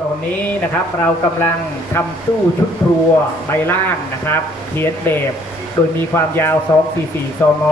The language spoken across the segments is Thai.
ตอนนี้นะครับเรากำลังทำตู้ชุดครัวใบล่างนะครับเขียนแบบโดยมีความยาว 244 ซม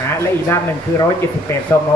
นะและอีกด้านหนึ่งคือ 178 ซม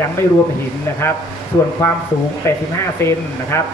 ยังไม่รวมหินนะครับ ส่วนความสูง 85 เซนนะครับ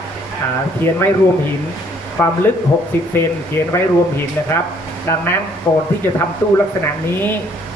เขียนไว้รวมหิน ความลึก 60 เซนเขียนไว้รวมหินนะครับ ดังนั้นก่อนที่จะทำตู้ลักษณะนี้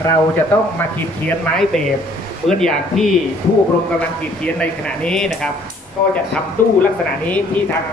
เราจะต้องมาขีดเขียนไม้แบบเหมือนอย่างที่ผู้อบรมกำลังขีดเขียนในขณะนี้นะครับ ก็จะทำตู้ลักษณะนี้ที่ทาง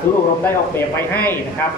ศูนย์อบรมได้ออกแบบไว้ให้นะครับ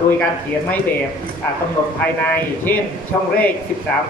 โดยการเขียนไม้แบบอ่ากำหนดภายใน เช่น ช่องเลข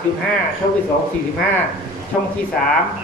13.5 ช่องที่2 45 ช่องที่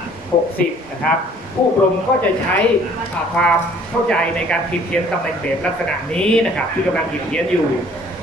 3 60 นะครับ ผู้อบรมก็จะใช้ความเข้าใจในการขีดเขียนตำแหน่งแบบลักษณะนี้นะครับ ที่กำลังขีดเขียนอยู่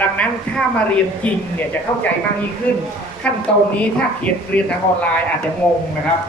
ดังนั้นถ้ามาเรียนจริงเนี่ยจะเข้าใจมากยิ่งขึ้น ขั้นตอนนี้ถ้าเขียนเรียนทางออนไลน์อาจจะงงนะครับ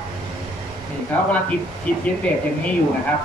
นี่เขากำลังขีดขีดเขียนแบบอย่างนี้อยู่นะครับ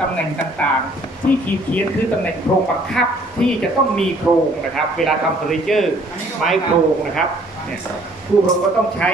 ตำแหน่งต่างๆ ที่ขีดเขียนคือตำแหน่งโครงบังคับที่จะต้องมีโครงนะครับ เวลาทำเฟอร์นิเจอร์ไม้โครงนะครับเนี่ยผู้อบรมก็ต้องใช้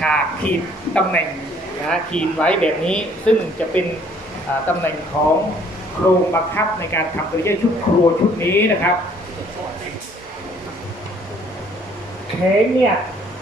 ฉากขีดตำแหน่งนะขีดไว้แบบนี้ ซึ่งจะเป็นตำแหน่งของโครงบังคับในการทำเฟอร์นิเจอร์ชุดครัวชุดนี้นะครับแผงเนี่ย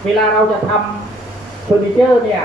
เวลาเราจะทำเฟอร์นิเจอร์เนี่ย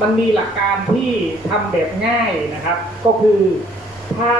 มันมีหลักการที่ทำแบบง่ายนะครับ ก็คือถ้า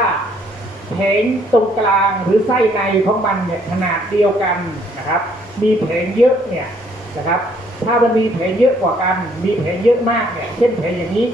แผงตรงกลางหรือไส้ในของมันเนี่ยขนาดเดียวกันนะครับ มีแผงเยอะเนี่ยนะครับ ถ้ามันมีแผงเยอะกว่ากัน มีแผงเยอะมากเนี่ย เช่นแผงอย่างนี้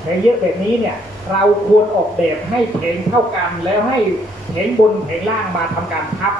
แผงเยอะแบบนี้เนี่ย เราควรออกแบบให้แผงเท่ากันแล้วให้แผงบนแผงล่างมาทำการพับ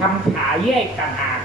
ทำขาแยกต่างหาก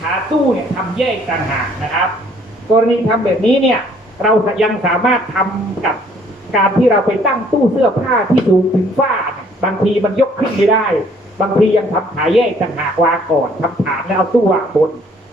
ขาตู้เนี่ยทำแยกต่างหากนะครับ กรณีทำแบบนี้เนี่ยเรายังสามารถทำกับการที่เราไปตั้งตู้เสื้อผ้าที่สูงถึงฝ้า บางทีมันยกขึ้นไม่ได้ บางทียังทำขาแยกต่างหากวางก่อนทำฐานแล้วเอาตู้วางบน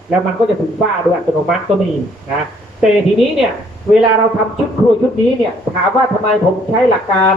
แล้วมันก็จะถึงฝ้าโดยอัตโนมัติก็มีนะแต่ทีนี้เนี่ยเวลาเราทำชุดครัวชุดนี้เนี่ยถามว่าทำไมผมใช้หลักการ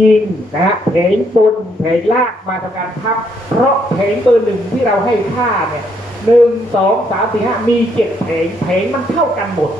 ยิงนะฮะแผงบนแผงล่างมาทำการพับ เพราะแผงเบอร์หนึ่งที่เราให้ค่าเนี่ย หนึ่งสองสามสี่ห้ามีเจ็ดแผงแผงมันเท่ากันหมด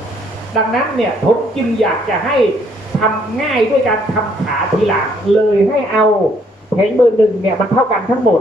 ดังนั้นเนี่ยผมจึงอยากจะให้ทำง่ายด้วยการทำขาทีหลังเลยให้เอาแผงเบอร์หนึ่งเนี่ยมันเท่ากันทั้งหมด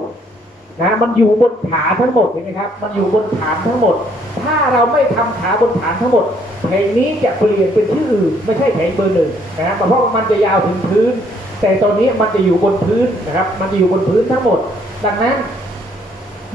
นะมันอยู่บนขาทั้งหมดเห็นไหมครับ มันอยู่บนฐานทั้งหมด ถ้าเราไม่ทำขาบนฐานทั้งหมดแผงนี้จะเปลี่ยนเป็นชื่ออื่นไม่ใช่แผงเบอร์หนึ่งนะครับเพราะมันจะยาวถึงพื้น แต่ตอนนี้มันจะอยู่บนพื้นนะครับ มันจะอยู่บนพื้นทั้งหมด ดังนั้น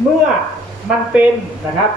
เมื่อ มันเป็นนะครับ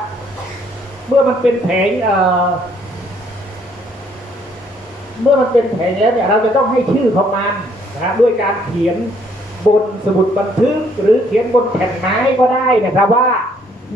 เมื่อมันเป็นแผงเมื่อมันเป็นแผงแล้วเนี่ยเราจะต้องให้ชื่อของมันนะฮะด้วยการเขียนบนสมุดบันทึกหรือเขียนบนแผ่นไม้ก็ได้นะครับว่า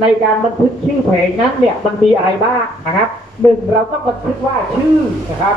ในการบันทึกชื่อแผงนั้นเนี่ยมันมีอะไรบ้างนะครับหนึ่งเราต้องบันทึกว่าชื่อนะครับ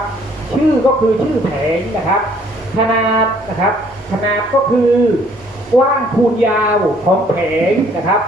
ชื่อก็คือชื่อแผงนะครับ ขนาดนะครับ ขนาดก็คือกว้างคูณยาวของแผงนะครับ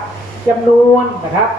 จำนวนนะครับ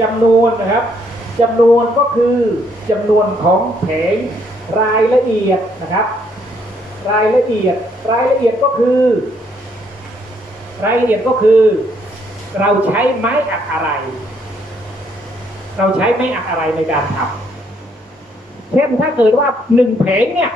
จำนวนนะครับจำนวนก็คือจำนวนของแผงรายละเอียดนะครับ รายละเอียดรายละเอียดก็คือ รายละเอียดก็คือ เราใช้ไม้อัดอะไร เราใช้ไม้อัดอะไรในการทำเช่นถ้าเกิดว่าหนึ่งแผงเนี่ย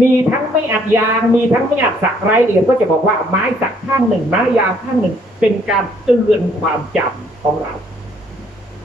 มีทั้งไม่อัดยาง มีทั้งไม่อัดสักไรเอียก็จะบอกว่าไม้สักข้างหนึ่งไม้ยางข้างหนึ่ง เป็นการเตือนความจำของเรา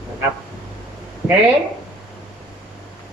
นะครับแผง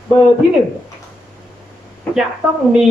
เบอร์ที่หนึ่งจะต้องมี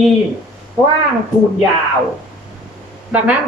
กว้างคูณยาว ดังนั้น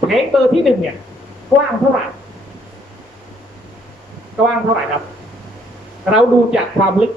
แผงเบอร์ที่หนึ่งเนี่ย กว้างเท่าไหร่กว้างเท่าไหร่ครับ เราดูจากความลึก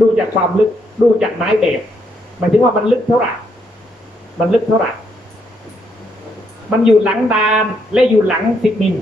ดูจากความลึก ดูจากไม้แบบ หมายถึงว่ามันลึกเท่าไหร่ มันลึกเท่าไหร่ มันอยู่หลังดานและอยู่หลังสิบมิล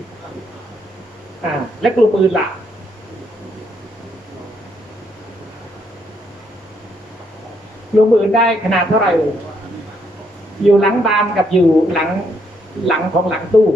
อ่า และกลุ่มอื่นล่ะลงมือได้ขนาดเท่าไหร่อยอยู่หลังบานกับอยู่หลังหลังของหลังตู้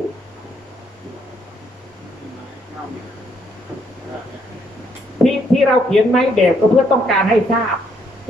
ที่ที่เราเขียนไม้แบบก็เพื่อต้องการให้ทราบ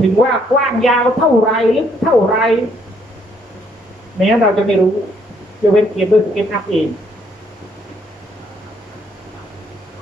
ถึงว่ากว้างยาวเท่าไรลึกเท่าไรไม่งั้นเราจะไม่รู้จะเว้นเขียนด้วยสเก็ตอัพเอง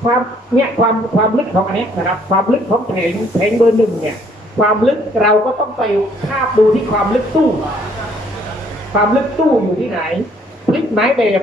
ความเนี่ยความความลึกของอันนี้นะครับ ความลึกของแผงแผงเบอร์หนึ่งเนี่ย ความลึกเราก็ต้องไปคาบดูที่ความลึกตู้ ความลึกตู้อยู่ที่ไหนพลิกไม้แบบ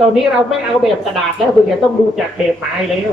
ตอนนี้เราไม่เอาแบบกระดาษแล้วคือจะต้องดูจากแบบไม้แล้ว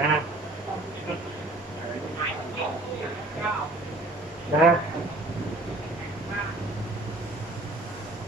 นะ นะ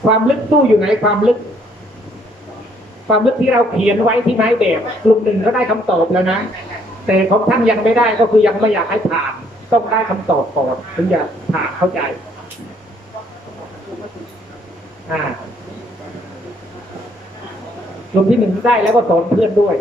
ความลึกตู้อยู่ไหนความลึก ความลึกที่เราเขียนไว้ที่ไม้แบบกลุ่มหนึ่งก็ได้คำตอบแล้วนะ แต่ของท่านยังไม่ได้ก็คือยังไม่อยากให้ผ่าน ต้องได้คำตอบก่อนถึงจะผ่านเข้าใจ อ่ากลุ่มที่หนึ่งได้แล้วก็สอนเพื่อนด้วย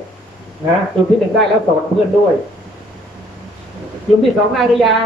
นะกลุ่มที่หนึ่งได้แล้วสอนเพื่อนด้วยกลุ่มที่สองได้หรือยัง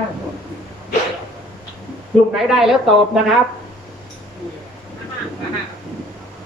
กลุ่มไหนได้แล้วตอบนะครับ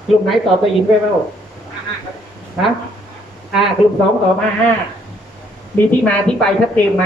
กลุ่มไหนตอบไปยินไปไหมฮะอ่ากลุ่มสองตอบห้าห้ามีที่มาที่ไปชัดเจนไหม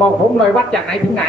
บอกผมหน่อยวัดจากไหนถึงไหน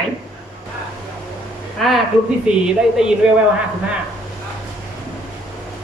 อ่ากลุ่มที่สี่ได้ได้ยินแว่วๆห้าสิบห้า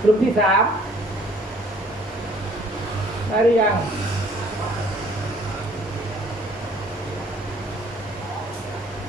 กลุ่มที่สามได้หรือยัง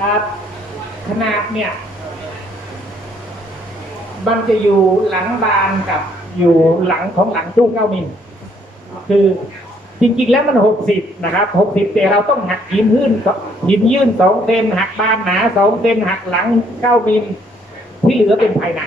ครับ ขนาดเนี่ยมันจะอยู่หลังบานกับอยู่หลังของหลังตู้เก้ามิลคือจริงๆแล้วมันหกสิบนะครับหกสิบแต่เราต้องหักหินยื่นหินยื่นสองเซนหักบานหนาสองเซนหักหลังเก้ามิลที่เหลือเป็นภายใน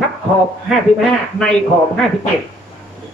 ทับขอบห้าสิบห้าในขอบห้าสิบเจ็ด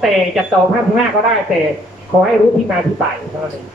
แต่จะตอห้าสิบห้าก็ได้แต่ขอให้รู้ที่มาที่ไปเท่านั้นเอง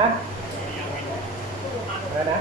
นะอะไรนะ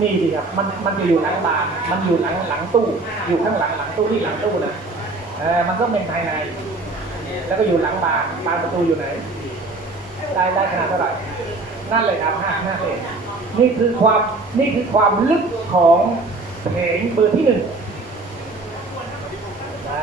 นี่ดิครับมันมันจะอยู่หลังบานมันอยู่หลังหลังตู้ อยู่ข้างหลังหลังตู้ที่หลังตู้นะเออมันก็เป็นภายใน แล้วก็อยู่หลังบานบานประตูอยู่ไหน ได้ได้ขนาดเท่าไหร่นั่นเลยครับห้าห้าเซนนี่คือความนี่คือความลึกของแผงเบอร์ที่หนึ่งนะ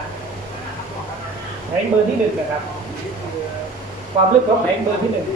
แผงเบอร์ที่หนึ่งนะครับ ความลึกของแผงเบอร์ที่หนึ่ง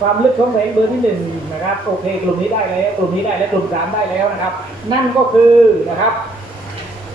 ความลึกของแผงเบอร์ที่หนึ่งนะครับโอเคกลุ่มนี้ได้แล้วกลุ่มนี้ได้แล้วกลุ่มสามได้แล้วนะครับ นั่นก็คือนะครับ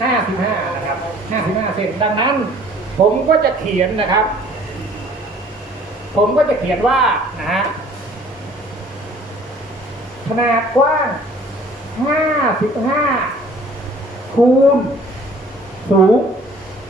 ห้าสิบห้านะครับห้าสิบห้าเซนดังนั้น ผมก็จะเขียนนะครับ ผมก็จะเขียนว่านะฮะขนาดกว้างห้าสิบห้าคูณสูง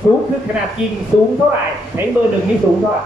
สูงคือขนาดจริงสูงเท่าไหร่แผงเบอร์หนึ่งนี่สูงเท่าไหร่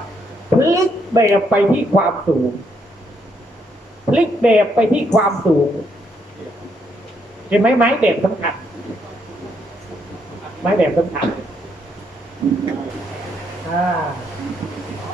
พลิกแบบไปที่ความสูง พลิกแบบไปที่ความสูงเห็นไหมไม้แบบสำคัญไม้แบบสำคัญ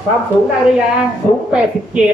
ความสูงได้หรือยังสูง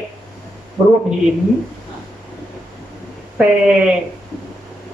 87รวมหิน แต่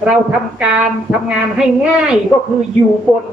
เราทำการทำงานให้ง่ายก็คืออยู่บน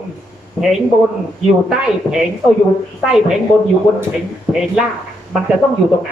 แผงบนอยู่ใต้แผงเอออยู่ใต้แผงบนอยู่บนแผงแผงล่างมันจะต้องอยู่ตรงไหน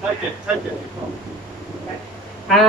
ใช่เจ็ดใช่เจ็ดอ่า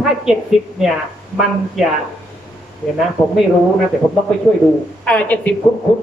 ถ้าเจ็ดสิบเนี่ย มันจะเดี๋ยวนะ ผมไม่รู้นะ แต่ผมต้องไปช่วยดูอ่าเจ็ดสิบคุ้นคุ้น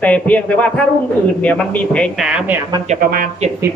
แต่เพียงแต่ว่าถ้ารุ่นอื่นเนี่ยมันมีแผงหนาเนี่ย มันจะประมาณเจ็ดสิบ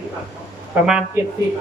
ประมาณเจ็ดสิบ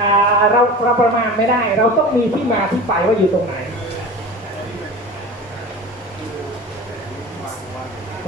อ่าเราเราประมาณไม่ได้ เราต้องมีที่มาที่ไปว่าอยู่ตรงไหน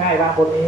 ช่วางบนนี้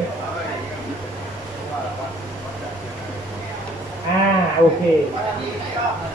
อ่า โอเค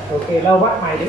โอเค เราวัดใหม่ดิ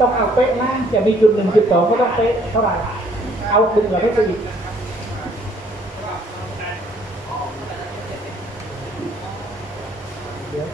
ต้องเอาเป๊ะนะจะมีจุดหนึ่งจุดสองก็ต้องเป๊ะเท่าไหร่ เอาถึงกับให้ไปอีกเดี๋ยว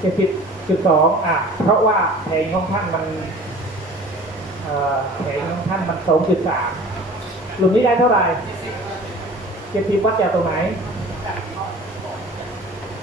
เจ็ดสิบ จุดสองอะเพราะว่าแผงของท่านมันแผงของท่านมันสองจุดสามหลุมนี้ได้เท่าไหร่เจ็ดสิบวัดจากตรงไหน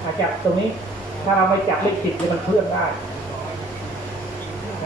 อาจับตรงนี้ ถ้าเราไม่จับเลขสิบมันเคลื่อนได้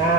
อ่า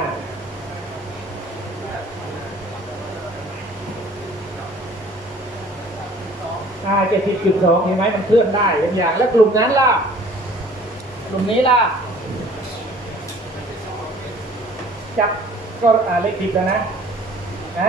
อ่าเจ็ดสิบจุดสองเห็นไหมมันเคลื่อนได้เป็นอย่าง แล้วกลุ่มนั้นล่ะ กลุ่มนี้ล่ะ จับก็อ่าเลขสิบแล้วนะอ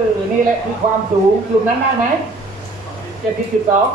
อนี่นี่แหละคือความสูงกลุ่มนั้นได้ไหมเจ็ดสิบจุดสอง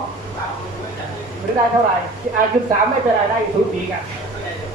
ไม่ได้เท่าไหร่อาจุดสามไม่เป็นไรได้สูสีกัน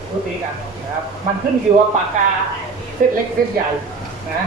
สูสีกันนะครับมันขึ้นอยู่ว่าปากกาเส้นเล็กเส้นใหญ่นะ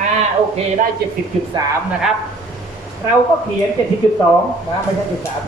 อ่าโอเคได้เจ็ดสิบจุดสามนะครับ เราก็เขียนเจ็ดสิบจุดสองนะไม่ใช่จุดสาม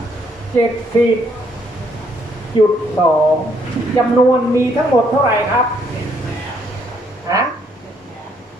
เจ็ดสิบจุดสองจำนวนมีทั้งหมดเท่าไหร่ครับ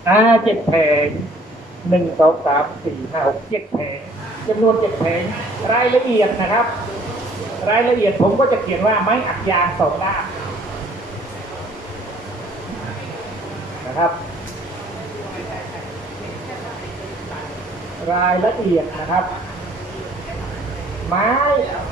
อ่าเจ็ดแผงหนึ่งสองสามสี่ห้าหกเจ็ดแผงจำนวนเจ็ดแผงรายละเอียดนะครับ รายละเอียดผมก็จะเขียนว่าไม้อัดยางสองด้านนะครับ รายละเอียดนะครับ ไม้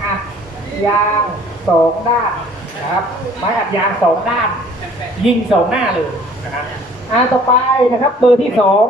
อัดยางสองด้านนะครับ ไม้อัดยางสองด้าน ยิงสองหน้าเลยนะครับ อ่าต่อไปนะครับ เบอร์ที่สอง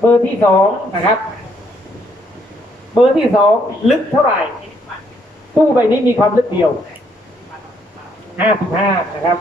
เบอร์ที่สองนะครับ เบอร์ที่สองลึกเท่าไหร่ ตู้ใบนี้มีความลึกเดียวห้าสิบห้านะครับ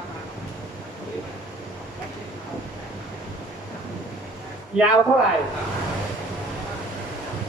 ยาวเท่าไหร่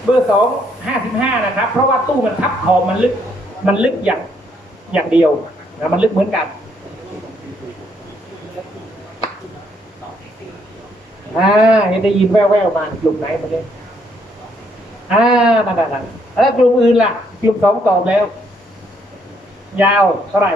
เบอร์สองห้าสิบห้านะครับ เพราะว่าตู้มันทับขอบมันลึก มันลึกอย่างอย่างเดียวนะมันลึกเหมือนกัน อ่าเห็นได้ยินแว่วๆมากลุ่มไหนมาเนี่ยอ่านั่นนั่นแล้วกลุ่มอื่นล่ะ กลุ่มสองตอบแล้ว ยาวเท่าไหร่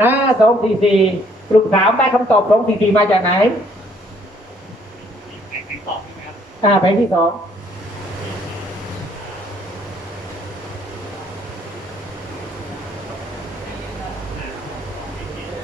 อ่าสองสี่สี่กลุ่มสามได้คำตอบสองสี่สี่มาจากไหนอ่าแผงที่สอง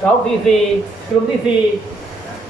สองสี่สี่กลุ่มที่สี่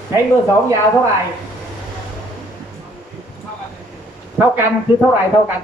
แผงเบอร์สองยาวเท่าไหร่เท่ากันคือเท่าไหร่เท่ากัน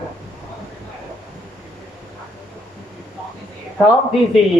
สองสี่สี่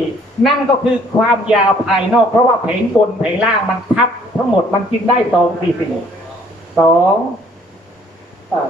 นั่นก็คือความยาวภายนอก เพราะว่าแผงบนแผงล่างมันทับ ทั้งหมดมันกินได้สองสี่สี่สอง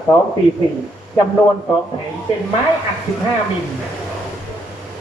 สองสี่สี่จำนวนสองแผงเป็นไม้อัดสิบห้ามิล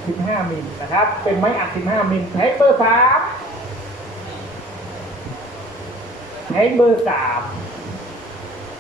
15มิลนะครับ เป็นไม้อัด15มิลแพ็คเบอร์สาม แพ็คเบอร์สาม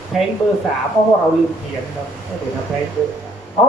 แพ็คเบอร์สามเพราะว่าเราลืมเขียนเนาะไม่เดี๋ยวนะแพ็คเบอร์อ๋อ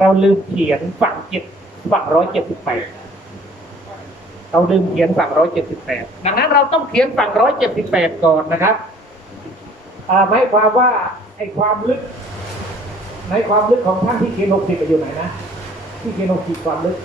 เราลืมเขียนฝั่งเจ็ดฝั่งร้อยเจ็ดสิบแปดเราลืมเขียนฝั่งร้อยเจ็ดสิบแปดดังนั้นเราต้องเขียนฝั่งร้อยเจ็ดสิบแปดก่อนนะครับหมายความว่าไอ้ความลึกในความลึกของท่านที่เขียนหกสิบอยู่ไหนนะที่เขียนหกสิบความลึก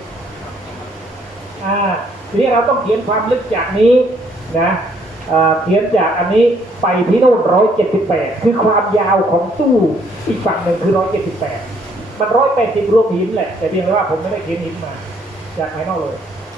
อ่าทีนี้เราต้องเขียนความลึกจากนี้นะ เทียนจากอันนี้ไปที่โน่นร้อยเจ็ดสิบแปดคือความยาวของตู้อีกฝั่งหนึ่งคือร้อยเจ็ดสิบแปดมันร้อยแปดสิบรวมหินแหละ แต่เพียงแต่ว่าผมไม่ได้เขียนหินมา จากภายนอกเลย